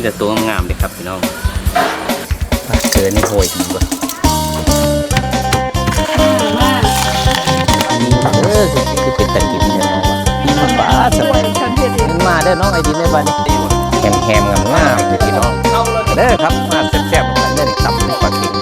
มีแต่ตัวงามๆเลยครับพี่น้องปลาเกินนี่โหยดีว่ะเออคือเป็นตะกินเนี่ยนะนี่มันปลาสสววยยฉันเห็นเองมันมาเด้อน้องไอดินในบ้านนี่แฮมแฮมๆงามๆเลยพี่น้องเด้อครับมาแซ่บๆกันเด้อนี่ตับนี่ปลาเข็ง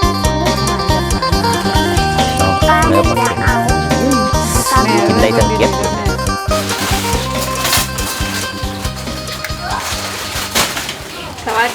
น้องเนื้อปลาเข็งกินได้ทั้งเก็บ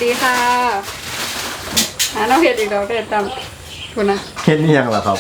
ดีค่ะหาเราเห็ดอีกแล้วเด็ดตามคุณนะเฮ็ดนี่ยังล่ะครับ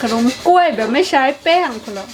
ขนมกล้วยแบบไม่ใช้แป้งคุณหรอ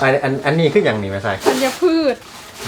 อันอันอันนี้คืออย่างนี้ไหมใส่ธัญพืช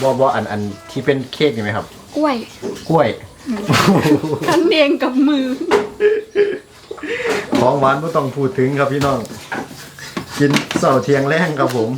บอบออันอันที่เป็นเค้กนี่ไหมครับ กล้วยกล้วยทำเองกับมือ ของหวานไม่ต้องพูดถึงครับพี่น้อง กินเสาร์เทียงแรงครับผม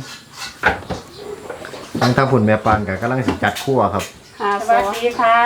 ทางทางผุนแม่ปานกับกำลังสิจัดคั่วครับหาสวัสดีค่ะ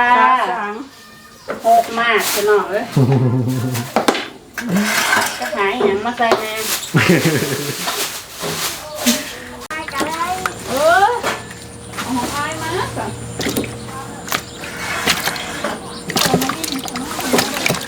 สาง โหกมากจะหน่อยเลยก็หายอย่างมาใส่แน่เออเอาของพายมาสั่ง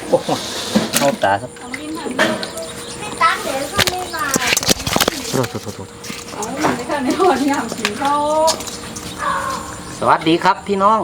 โอ้โหเอาตาครับโทษโทษโทษโทษเอาในข้าวในหอดยามสีเขาสวัสดีครับพี่น้อง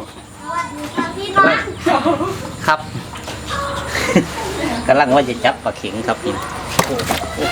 ครับ กำลังว่าจะจับปลาเข็งครับพี่โอ้โอ้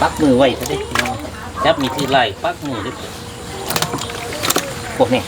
ปักมือไว้ซะดิพี่น้องจับมีที่ไล่ปักมือด้วยพวกนี้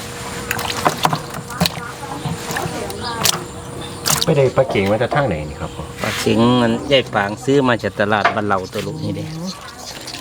ไม่ได้ปลาเก่งมาจากทางไหนนี่ครับผมปลาเข็งมันใหญ่ปางซื้อมาจากตลาดบ้านเราตัวลูกนี่เด้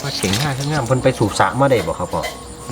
ปลาเก่งห้าทั้งงามเพิ่นไปสูบสระมาได้บ่ครับพ่อ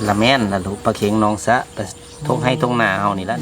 ละแม่นละลูกปลาเข็งน้องสะแต่ทงให้ทงหนาเฮานี่ละ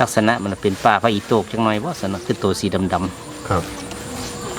ลักษณะมันเป็นปลาพระอีโตกจังหน่อยว่าสนะคือตัวสีดำครับ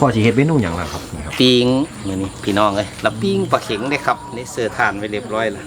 พ่อสิเฮ็ดเมนูหยังล่ะครับนี่ครับปิ้งมื้อนี้พี่น้องเลยแล้วปิ้งปลาเข็งเด้ครับนี่เสื้อทานไว้เรียบร้อยแล้ว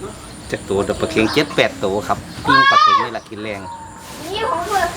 จากตัวเดยวปลาเข็งเจ็ดแปดตัวครับปิ้งปลาเข็งนี่ละกินแรง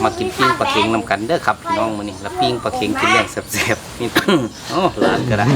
มากินปิ้งปลาเข็งนำกันเด้อครับพี่น้องมื้อนี้แล้วปิ้งปลาเข็งกินแรงแซ่บๆนี่ โอ้หลานก็ได้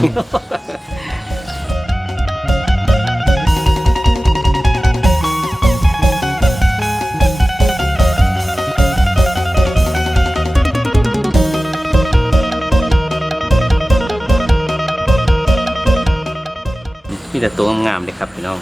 แต่ตัวงามๆเลยครับพี่น้อง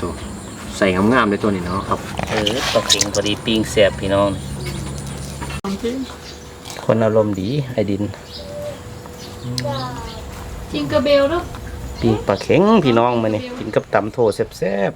ตัวใส่งามๆเลยตัวนี้เนาะครับ เออปลาเข็งพอดีปิ้งแซ่บพี่น้อง คนอารมณ์ดีไอดิน จิงกระเบลด้วยปิ้งปลาเข็งพี่น้องมาเนี่ยกินกับตำโถแซ่บ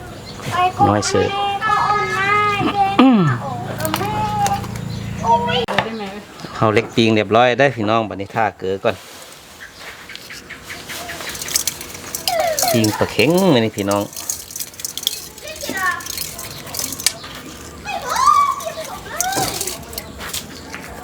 ๆน้อยเสิร์ฟได้ไหม เอาเล็กปิ้งเรียบร้อยได้พี่น้องบัดนี้ท่าเกลือก่อนปิ้งปลาเข็งมานี่พี่น้อง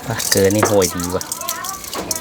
ปลาเกลือนี่โหยดีว่ะ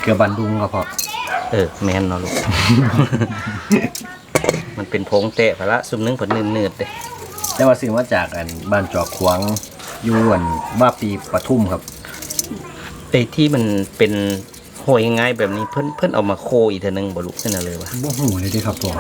เกลือบันดุงครับพ่อเออแม่นเนาะลูก มันเป็นผงเตะพะละซุมนึงผลเนืดๆเลยแต่ว่าซื้อมาจากอันบ้านจอกขวางอยู่อันว่าปีปทุมครับ ไอ้ที่มันเป็นโหยง่ายแบบนี้เพิ่นเพิ่นเอามาโคอีกเทีนึงบ่ลูกนั่นนะเลยวะบ่หูเลยเดิครับพ่อ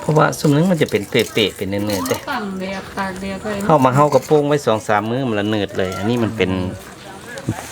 เพราะว่าซุมนึงมันจะเป็นเปะๆเป็นเนืดๆเด้ตั้งเดียดตากเดียดไว้เข้ามาเฮากระโปรงไว้สองสามมื้อมันละเนืดเลย อันนี้มันเป็น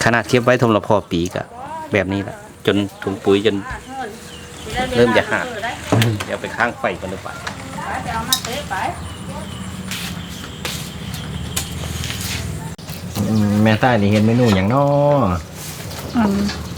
ขนาดเทียบไว้ทมละพอปีกะแบบนี้ละจนถุงปุ๋ยจน เริ่มจะหักเดี๋ยวไปข้างไฟกันหรือเปล่าเดี๋ยวเอามาเตะไปอืมแม่ใต้นี่เห็นเมนูอย่างน้อ อัน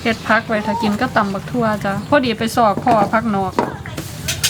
เห็ดพักไว้ถ้ากินก็ตำบักทั่วจ้ะพอดีไปสอกพ่อพักนอก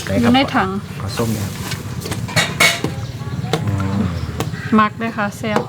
ได้อครัยู่บในถัง ขอส้มเนี่ยมักเลยค่ะแซ่บ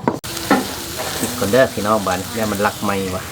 คิดก่อนเด้อพี่น้องบ้านเนี่ยมันรักไม่วะ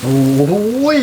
โอ้ย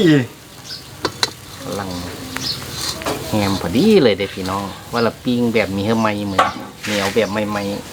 กำลังแฮมพอดีเลยเด้อพี่น้อง ว่าละปิ้งแบบมีเฮือไม่เหมือนเหนียวแบบไม่ไม่เ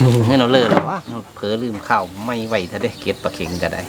ฮ้ยเราเลิกแล้ววะเราเผลอลืมข้าวไม่ไหวถ้าได้เก็บปลาเข็งก็ได้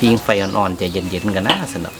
ปิ้งไฟอ่อนๆใจะเย็นๆกันนะสนุก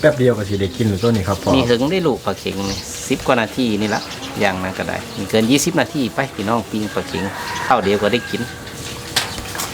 แป๊บเดียวก็สิได้กินหรือตัวนี้ครับพ่อมีถึงได้ลูกปลาเข็งสิบกว่านาทีนี่ละอย่างนั้นก็ได้มีเกินยี่สิบนาทีไปพี่น้องปิ้งปลาเข็งข้าวเดียวก็ได้กิน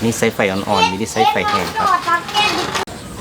นี่ใส่ไฟอ่อนๆมีที่ใส่ไฟแห้งครับ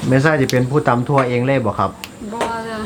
แม่ใต้จะเป็นผู้ตำทั่วเองเลยบ่ครับบ่จ้ะ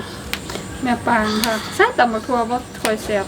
แม่ปางค่ะใส่ตำบักทั่วบ่ถ้วยแซ่บ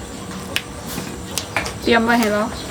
เตรียมไว้ให้แล้วเ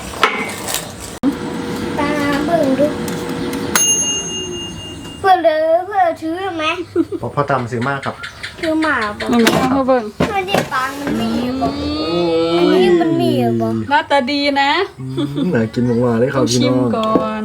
บิ่งดูเพื่อเลยเพื่อถือไหมพอพอตำซื้อมากครับถือหมาบ่มันไม่เอามาเบิ่งเพื่อที่ปางมันมีบ่อันนี้มันมีบ่หน้าตาดีนะน่ากินมากๆเลยคต้รัอบงพี่ชิน้มองก่อน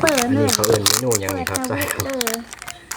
เปิดอันหน่นี้อยเขาเอิ้นเมนูหยังเปิไงดครับทำใช่ให้ครับเออ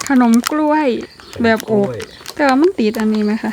ขนมกล้วยแบบอบโอ้ยแต่ว่ามันติดอันนี้ไหมคะ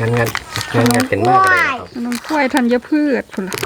งั้นงั้นงั้นงั้นเป็นมากเลยครับขนมกล้วยธัญพืชพุ่นล่ะ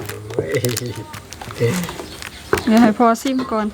เฮ้ยเดี๋ยวให้พ่อซิมก่อน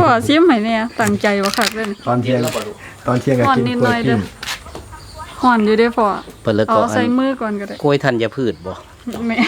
พ่อซิมให้เนี่ยตั้งใจว่าคักเลยตอนเที่ยงตอนเที่ยงก็อ่อนกินนิดกล้หน่วอยยปิ้เด้งอห่อนอยู่เด้อพ่อเปิดแล้วเอาก็อัใส่นมือก่อนก็ได้กล้วยธัญพืชบ่แม่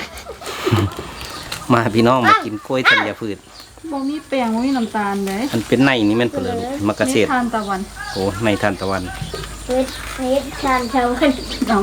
มาพี่น้องมากินกล้วยธัญพืชบ่มีแป้งบ่มีน้ำตาลเลยมันเป็นในนี่แมันเปลือกมะกะเสดทานตะวัน โอ้ในทานตะวันเฮ็ดเฮ็ดชานชาวบ้านเอา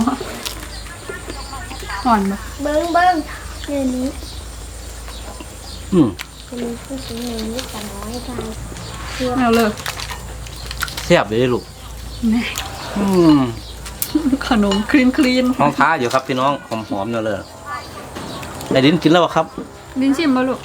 ห่อนบ่เบิ่งเบิ่งเดี๋ยวนี้ อืมจะมีผู้หญิงหนึ่งนี่กันน้อยทางเอาเลยแซ่บเลยลูกแม่อืมขนมคลีนคลีนห้องท้าอยู่ครับพี่น้องหอมๆเนอะเลยไอ้ดินกินแล้วบ่ครับลิ้นชิมบ่ลูก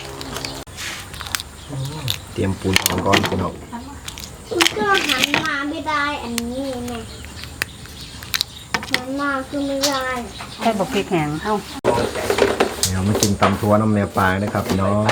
เตรียมปูนทองก่อนพี่น้องคุณก็หันมาไม่ได้อันนี้ไงหันมาคือไม่ได้ใส่บกพริกแห้งเอ้า เดี๋ยวมากินตำทัวน้ำแม่ปลานะครับพี่น้อง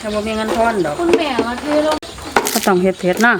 ถ้าบ่มีเงินทอนดอกคุณแม่มาเทลงก็ต้องเฮ็ดเผ็ดเนาะ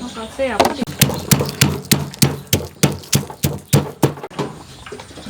มันก็แซ่บ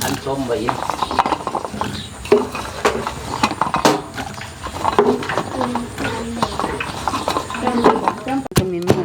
อันส้มไว้อีกจะมีมือ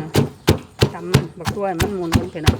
ทำมันบักกล้วยมันหมุนมันไปเนาะ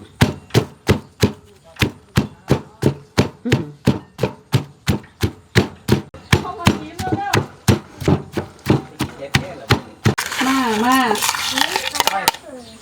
มามา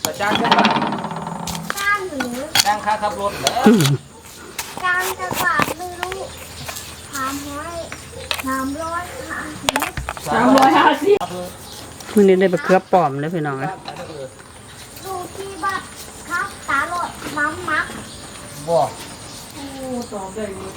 ประจานกันบ้างก้านหรือจ้างค่าขับรถแล้วก้านจะบาดไม่รู้สามร้อยสามร้อยห้าสิบสามร้อยห้าสิบมื้อนี้ได้บักเขือปลอมเลยพี่น้องเอ้ยดูที่บัตรครับตาหลอดน้ำมักบ่โอ้ตอบได้หมด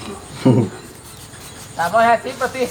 สามร้อยห้าสิบป่ะสิ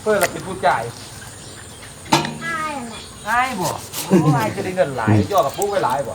เพื่อเราเป็นผู้จ่ายอ้ายน่ะ ง่ายบ่ง่ายจะได้เงินหลายย่อกับปุ๊กไว้หลายบ่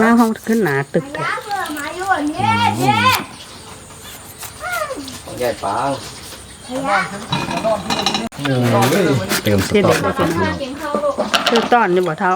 หน้าห้องขึ้นหนาตึกเถอะน้าเบื่อมาอยู่เย้เย้ใหญ่ปางเอ้ยเติมสต๊อกเลยครับพี่น้องกินข้าวลูกคือตอนนี่บ่เท่า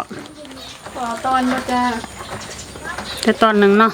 ขอตอนมาจ้าแค่ตอนหนึงเนาะ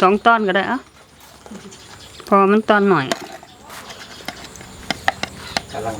สองตอนก็ได้เอะพอมันตอนหน่อยกำลัง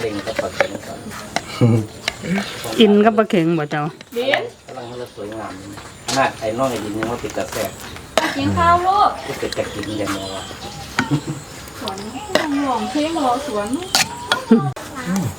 เล็งๆกับปลาเข็งก่อนอินกับปลาเข็งบ่เจ้าเดียนกำลังให้เราสวยงามนี่ขนาดไอ้น้องไอ้ดินยังว่าติดกระแสกินข้าวลูกก็ติดจะกินอย่างเดียวอะสวนต้องหลงเพลงรอสวน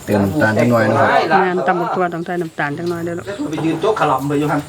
เติมน้ำตาลนิดหน่อยนะครับงานตำบักตัวต้องใส่น้ำตาลจังน้อยเด้อลูกแล้วก็ไปยืนโจ๊กขลับไปอยู่ฮัน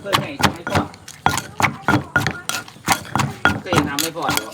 เพื่อนไงไม่พอเคยเห็นน้ำไม่พอหรอ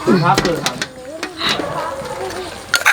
เอาไปเลย ครับคือครับ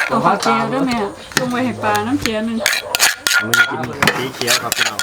เอาข้าวเจียวด้วยแม่จุ่มไว้ให้ปลา น้ำเจียวหนึ่งมันกินสีเขียวครับพี่น้อง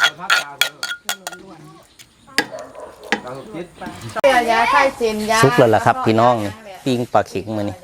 ซุกแล้วล่ะครับ พี่น้องนี่ปิ้งปลาเข็งมานี่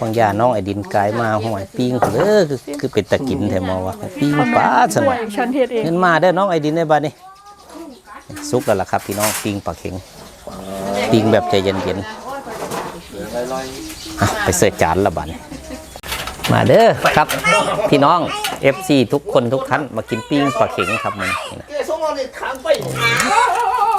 บางอยางน้องไอ้ดินกายมาห่วยปิ้งเออคือคือเป็นตะกินแท้หมอวะปิ้งปลาสนอยฉันเฮ็ดเองเงินมาเด้อน้องไอ้ดินได้บ้านี่ซุกแล้วล่ะครับ พี่น้องปิ้งปลาเข็งปิ้งแบบใจเย็นๆอะไปเสิร์ฟจานละบัดน มาเด้อครับ พี่น้อง FC ทุกคนทุกท่านมากินปิ้งปลาเข็งครับมันนะ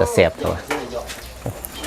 จะแสบตัว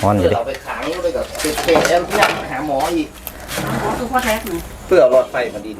ฮ้อนอยู่เดิเราไปขังไปกับติดเกแอมเนี่ยหาหมออีกคือพ่อแท็กนี่เพื่อเอาหลอดไฟมาดิน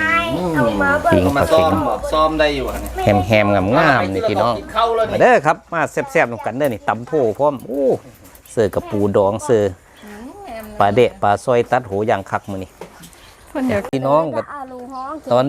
อ้ายเอามาเบิ่งปิ้งเอาปมาลาซ่อเข็งมบอกซ่อมได้อยู่อะเนี่ยแฮมแฮมงามงามๆนี่พี่น้องกิเข้าเลยมานี่เด้อครับมาแซ่บๆนำกันเด้อนี่ตำโพพร้อมโอ้เสือกับปูดองเสือปลาเดะปลาซอยตัดโหอย่างคักมื้อนี้ เพิ่นอยากพี่น้องกับเอาลูกห้องตอน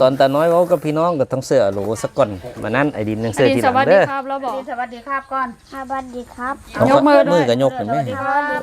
ตอนตาน้อยเว้ากับพี่น้องก็ต้องเสือโหลสักก่อนมานั้นไอ้ดินยังเสือดินทีหสลังวัสดีเด้อครับแล้วบอกสวัสดีครับก่อนสวัสดีครับเอายกมือด้วยมือก็ยกเห็นไหมสวัสดี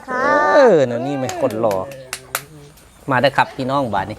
ครับเออนั่นนี่ไหมคนรอมาได้อครับพี่น้องบ้านนี้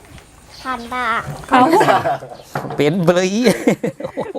ทันดาเอาเป็นเบลยโอ้โห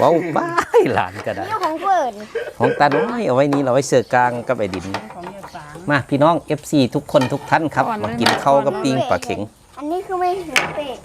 ว้าวบ้ายหลานก็ได้นี่ของเฟิร์นของตาน้อยเอาไว้นี้เราไว้เสือกลางกับไอ้ดินของยายฝางมาพี่น้อง FC ทุกคนทุกท่านครับ มากินข้าวกับปิ้งปลาเข็ง อันนี้คือไม่เห็นเป็ด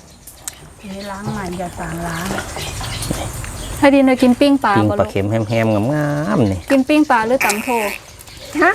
นี่ล้างใหม่ยายฝางล้างให้ดินเลยกินปิ้งปลาปิ้งบ่ปลาลูกเข็มแฮมๆงามๆนี่กินปิ้งปลาหรือตำโทฮะ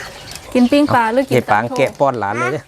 กินปิ้งปลาหรือกิยานยปางตำโทแกะป้อนหลานเลยเด้อ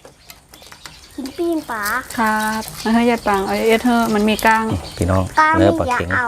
กินปิ้งปลาครับแล้วให้ยายปางเอาเอสเธอะมันมีกลาง พี่น้องกล้ามเนื้อไม่ปลาอยากเข็งเอา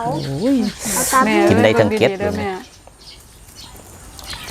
เอาตามแม่กินได้ทั้งเก็ดเด้อเลยแม่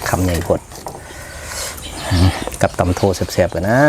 คำใหญ่กดอืมกับตำโทแซ่บๆกันนะ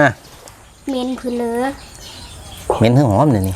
เมนพื้นเลย เหม็นหอมเลยนี่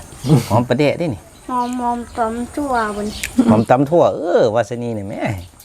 หอมประเดะด้วยนี่มอมมอมตอมตัวบนหอมตำทั่วเออวาสนีนี่แม่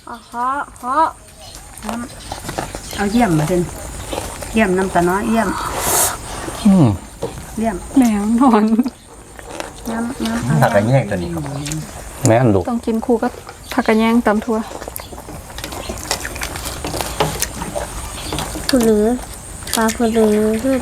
อ๋อฮะฮะเอาเยี่ยมมาดิเยี่ยมน้ำตาน้อยเยี่ยมอืมเยี่ยมแมวนอน น้ำน้ำถ้ากันแย่งตัวนี้ครับแม่นลูกต้องกินคู่ก็ผักกระแยงตำทั่วพื้นเลย ปลาพื้นเลยคือ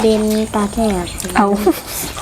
เบนตาแถบเอา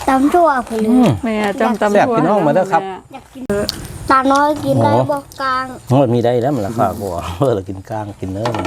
ตามตัวพื้นเลอืมยแม่จำตำแซ่บทั่วพี่น้องมาเด้อครับแอยากกินตาน้อยกินได้โอ้ บอกกลางมันมีได้แล้วมันราคากว่าเออเรากินกลางกินเนื้อมัน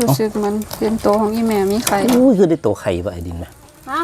รู้สึกมันเป็นตัวของอีแม่มีไข่อุ้ยคือได้ตัวไข่ป่ะไอ้ดินนะฮะ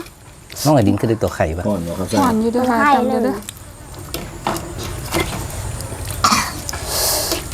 น้องไอ้ดินคือได้ตัวไข่ป่ะก่อนเนาะครับหวานอยู่ด้วยค่ะไข่จำอยู่เลด้วยย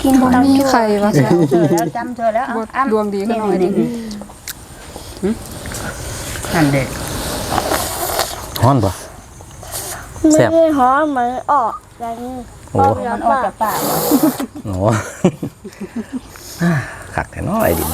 กินบ่ตามมีตัวไข่ว่าซะเจอแล้วจำเจอแล้วบ่อ้ำดวงดีขึ้นหน่อยดิ นั่นเด็กฮ้อนป่ะแซ่ไม่บได้หอมเหมือนออกกันโอ้ออกมัแล้วนออกป่ะจากปากโหขักแต่น้อยไอ้ดิน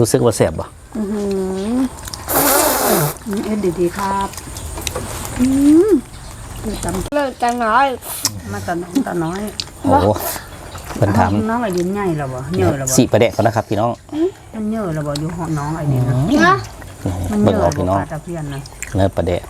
รู้สึกว่าแซ่บป่ะเอ็ดดีๆครับจำเลิกจะน้อยมาตาน้องตาน้อย โอ้โห เพิ่นถามน้องไอ้ดินใหญ่แล้วบ่เหนื่อยแล้วบ่สีประเดะก่อนนะครับพี่น้องมันเหนื่อยแล้วบ่อยู่ห้องน้องไอ้ดินนะนะมันเหเบิ่งนื่อเอายพี่บ่น้องปลาตะเพียนนะเนื้อประเดะ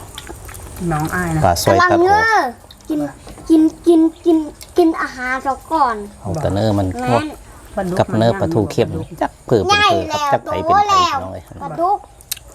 น้องอ้ายนะปลาซอยกำลังตัดเงหัวอกินกินกินกินกินอาหารเราก่อนเอาแต่เนื้อมันพวแม่กนปลาดุกกับเนื้อปลาทูเค็มจักเผื่อเป็นง่ายเผื่อครับแล้วจักไผเป็นไผโตแล้วพี่น้องเลยปลาดุก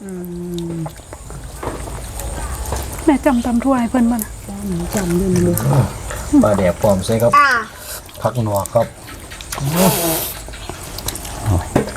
อืมแม่จำตำทั่วให้เพิ่นบ่นะจำยืนเลยปลาแดกปลอมใช่ครับอ่า ผักหนวกครับ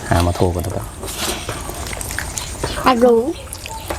หามาโทรกันดีกว่าปลาดุก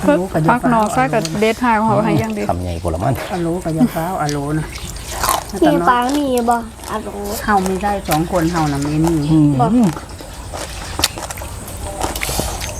อะโลกับยาพักนฟ้าอกซะกับเดทไฮของเขาให้อยังดีคำใหญ่กว่าละมันอะโลกับยาฟ้าอะโลนะพี่ปลามีบ่ปลาดุกเฮาไม่ได้สองคนเฮานะมีนี่บอก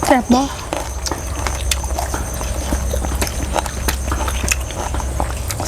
แซ่บบ่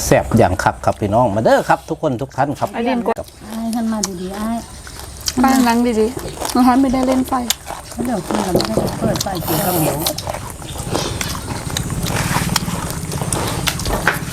แซ่บอย่างคักครับพี่น้องมาเด้อครับ ทุกคนทุกท่านครับ ไอ้ดินกดอ้ายขึ้น มาดีๆอ้ายบ้านหลังดีๆน้องฮันไม่ได้เล่นไฟเดี๋ยวกินกันไม่ได้เปิดไฟกินข้าวเหนียว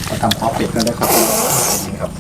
มาทำข้าวเป็ดกันนะครับนี่ครับ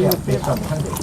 แกะเป็ดทำทั้งเด็ก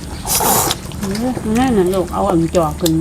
นั่นน่ะลูกเอาอันจอกขึ้น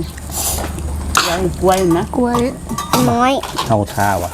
ไว้กล้วยนะกล้วยน้อยเอาท่าว่ะ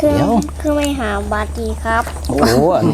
คือเดี๋ยวคือไม่หาบาตีครับ โอ้โหอัน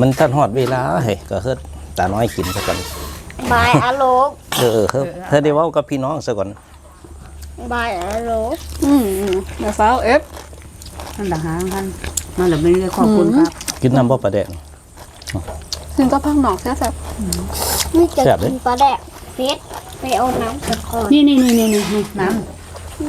มันทันหอดเวลาเฮ้ยก็เฮ็ดตาน้อยกินซะก่อน บายอาโลกเออเออเฮ้ยเธอได้เว้ากับพี่น้องซะก่อนบายอาโลกอืมอืมเดี๋ยวฟ้าวเอฟนั่นละหางกันนั่นแหละไม่ได้ขอบคุณครับกินน้ำบ่ประเดะซึ่งก็พักนอกแซ่บนี่จะแซ่บดิกินปลาแดกเพ็ดไปเอาน้ำกันก่อนนี่นี่นี่นี่นี่นี่น้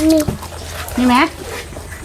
นี่ำนี่ไหม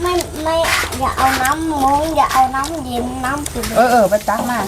ไม่ไม่อย่าเอาน้ำมงอย่าเอาน้ำเย็นน้ำสุดเออเออไปตักมา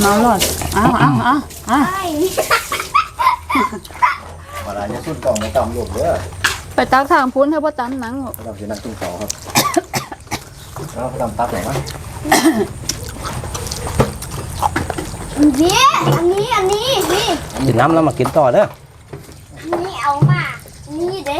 เมาหลอดเอาเอาเอาเอาใช่เวลาจะสุดกล่องมาตำลูกเด้อๆไปตักทางพุ้นให้พ่อตันหนังหรอกเราจะนั่งกินข้าวครับเอาไปทำตับไหนวะนี่อันนี้อันนี้นี่กินน้ำแล้วมากินต่อเด้อนี่เอามานี่เด้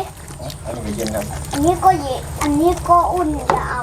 อันนี้เย็นครับอันนี้ก็เย็นอันนี้ก็อุ่นอย่าเอา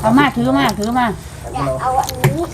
เอามาถือมาถือมาอย่าเอาอันนี้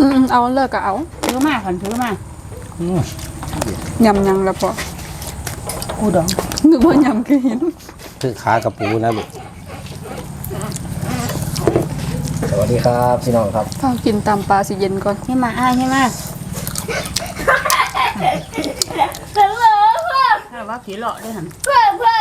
อืมเอาเลิกก็เอาถือมาขันถือมาอืมยำยังแล้วพอกูดองนึกว่ายำคือเห็นคือขากระปูนะลูกสวัสดีครับพี่น้องครับข้าวกินตำปลาสิเย็นก่อนให้มาอ้ายให้มาเพื่อเพื่อเพื่อถ้าว่าขี่เลาะได้หันเพื่อเพื่อ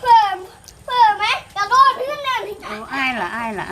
เพื่อเพื่อไหมกระโดดายล่ะ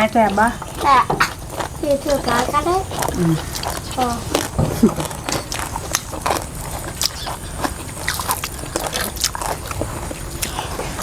ไอ้แซ่บบ่แต่ที่ถือการก็ได้พอ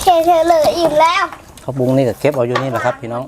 เฉยๆเหลยอิ่มแล้วข้าวบุ้งนี่ก็เก็บเอาอยู่นี่แหละครับ พี่น้อง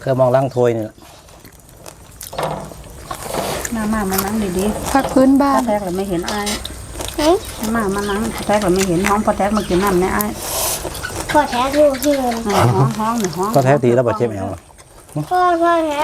เครื่องมองล่างถ้วยนี่แหละมามามานั่งดีผักพื้นๆบ้าพ่อนแท็กเราไม่เห็นไอ้หึมามานั่งพ่อแท็กเราไม่เห็นห้องพ่อแท็กมากินน้ำในไอ้พอแท้ดูที่เงิน ห้องห้องหนึ่งห้องก็แท้ตีแล้วบ่เจ็บแอว พ่อพ่อแท้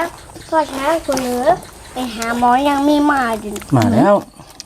พ่อแท้คนเหลือไปหาหมอยังไม่มาอยู่มาแล้ว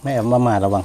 แม่แอมมามาระวัง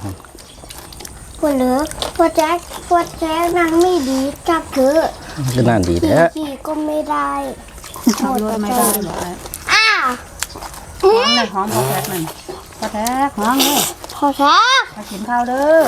คนเหลือพ่อแท้พ่อแท้นางไม่ดีจับเถอะก็น่านดีขี่แท้ขี่ก็ไม่ได้ห้องด้วยไม่ได้หรอกไอ้อ้าห้องในห้องพ่อแท็กนั่นพ่อแท็กห้องเลยพ่อแท้มากินข้าวเด้อ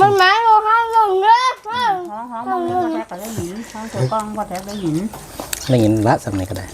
มันหมายว่าห้ามลงเด้อห้ามห้องห้องมองพ่อแท็กก็ได้หินห้องตัวกล้องพ่อแท็กได้หิน ได้ยินละสำเนียงก็ได้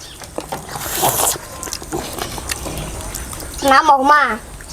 น้ำออกมา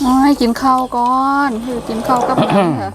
อ๋อให้กินข้าวก่อนคือกินข้าวกับหยังค่ะ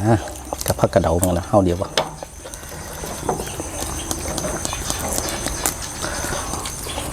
นะกับผักกระเดามันนะเฮาเดียวบ่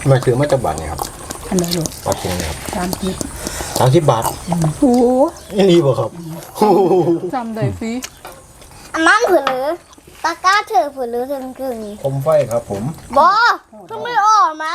มาซื้อมาจากบาทเนี่ยครับอันไหนลูกปลาเค็งเนี่ยครับตามทิศสามสิบบาทโอ้โหนี่บ่ครับจำได้สิอันนั้นผืนหรือ ตะกร้าเธอผืนหรือถึงถึงคมไฟครับ ผมบอคือไม่อ่อนมะ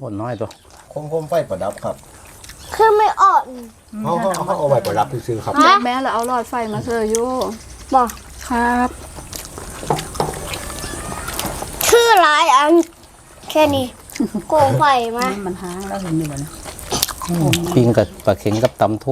คนน้อยตัวคมคมไฟประดับครับคือไม่อ่อนเขาเขาเขาเอาไว้ประดับซื้อๆครับเดี๋ยวแม่เราเอาหลอดไฟมาเจออยู่บอกครับชื่อหลายอันแค่นี้โกงไฟมานี่มันห้างแล้วเห็นอยู่บ่นะปิ้งกับปลาเค็งกับตำโท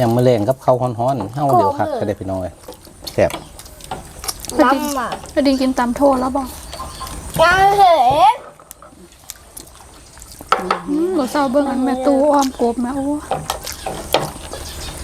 ยำมะเร็งกับข้าวฮ้อนๆเฮาเดียวคักก็ได้พี่น้องเลยแซ่บ น้ำอะพอดีกินตำโทษแล้วบอกยังเฉยอืมบ่เศร้าเบิ่งอันแม่ตูอ้อมกบแม่โอ้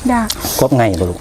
อยากกบไงบ่ลูก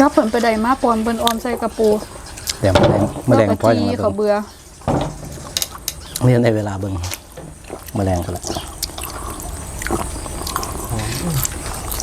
รับเพิ่นไปได้มาปอนเพิ่นออมใส่กระปูเดี๋ยวมะเร็งมะเร็งแล้วพอก็ยังจี้มาเขาเบิ่งเบื่อเรียนได้เวลาเบิ่งมะเร็งก็ละ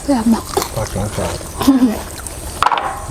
แซ่บมากปลาเค็งใส่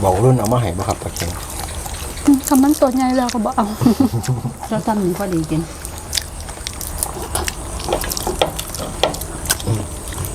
บอกรุ่นเอามาให้บ่ครับปลาเค็งอืม คำมันตัวใหญ่แล้วก็บ่เอาเราทำหนึ่งพอดีกิน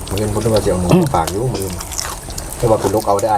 มือเงินพุทธมาเสียวหนูมาฝากอยู่มือแต่ว่าคุณลูกเอาได้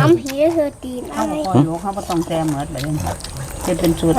น้ำผีเธอตีนเขาอะไรบอกคอยรู้เขาก็ต้องแซมเหมือนแบบนี้จะเป็นสูตร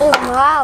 ตื่นว้าว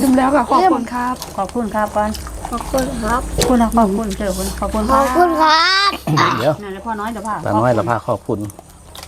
ดื่มแล้วค่ะขอบคุณครับ ขอบคุณครับก่อนขอบคุณครับขอบคุณนะขอบคุณเจอคุณขอบคุณขครัอบบคุณครับเดี๋ยวนั่นแหละพ่อน้อยเดี๋ยวพ่อตาน้อยละพาขอบคุณ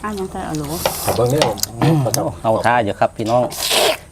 อ้าวยังใส่อะโหลขอเบิ่งนี่ผมประดับเอาท่าอยู่ครับพี่น้อง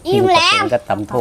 อิ่มแล้วปิ้งกับตำโท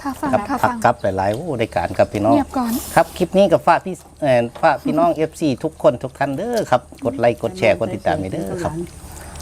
ถ้าฟังกับถ้าผักฟังกับหลายๆโอ้ได้การครับพี่น้อง เงียบก่อน ครับคลิปนี้กับฝากพี่เอ่อฝากพี่น้อง FC ทุกคนทุกท่านเด้อครับ กดไลค์กดแชร์กดติดตามให้เด้อครับ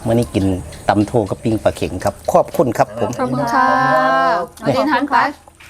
เมื่อนี้กินตำโทกับปิ้งปลาเข็งครับ ขอบคุณครับผม ขอบคุณค่ะเอาดินหันไป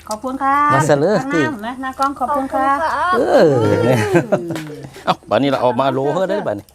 ขอบคุณครับมาเสลอข้างหน้าไหมหน้ากล้องขอบคุณครับเออเนี่ยเอ้าบัดนี้เราเออกมาโลเฮ้อได้อบัดนี้